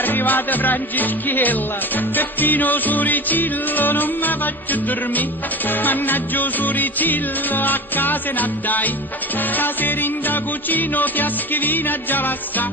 arrivata Francischiella, Peppino Soricillo, non mi faccio dormire, mannaggia Soricillo, a casa ne dai, stasera in da cucina fiaschi vino già la sa,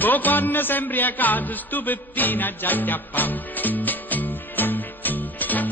o quando sembri a casa stu Peppina già chiappa.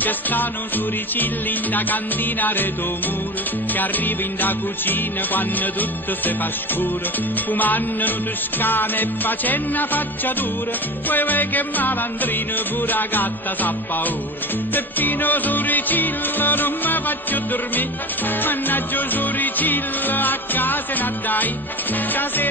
C'è stanno suricilli in da cantina reto muro, che arriva in da cucina quando tutto si fa scuro, fumando toscane e facendo faccia dura, poi vedi che malandrino pure la gatta sa paura. Peppino suricillo non mi faccio dormire, mannaggia suricillo a casa ne dai, stasera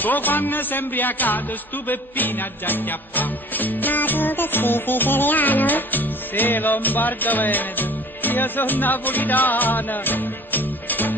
poi quando sembri a casa stu Peppina già chiappa. Ma tu che sei siciliano? Sì, Lombardo Veneto, io sono napolitana.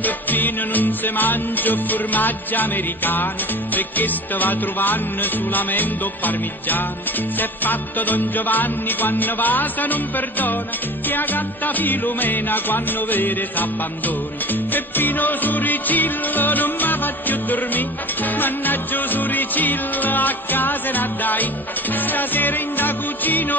Peppino non si mangia formaggi americano, perché sto va trovando solamente parmigiano. Se è fatto Don Giovanni quando vasa non perdona, che a gatta Filomena quando vede s'abbandona. Peppino Suricillo non mi faccio dormire, mannaggia Suricillo a casa ne dai. Stasera in da cucina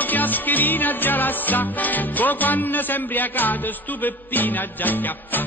fiascherina già la sa, o quando sembri a casa stu Peppina già chiappa.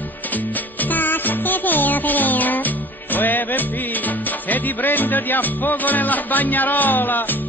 Tasse feo feo. Uè Peppi, se ti prendo ti affogo nella bagnarola.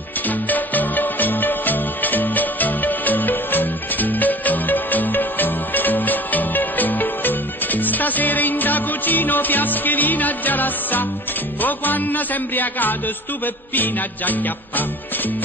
O quando sembri a casa stu Peppina già chiappa.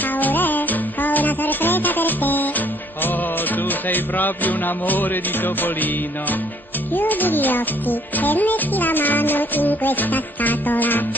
Paure, ho una sorpresa per te. Oh, tu sei proprio un amore di Topolino. Chiudi gli occhi e metti la mano in questa scatola.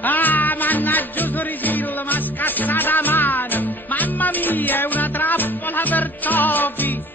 Ah, mannaggia Soricillo, ma scassata la mano! Mamma mia, è una trappola per topi!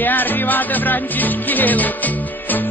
È arrivata Francischiello!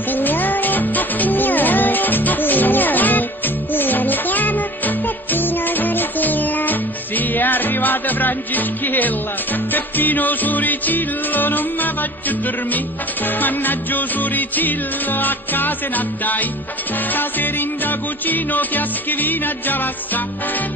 Signore e signori, signori, io mi chiamo Peppino Soricilla. Sì, è arrivata Francischiella! Peppino Suricillo, non mi faccio dormire! Mannaggia Suricillo, a casa ne dai! Stasera in da cucina fiaschi vino già la sa,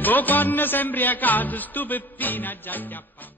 o quando sembri a casa stu Peppina già chiappa.